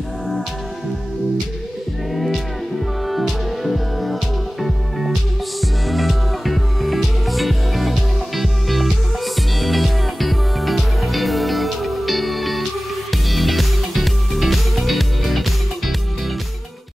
shine.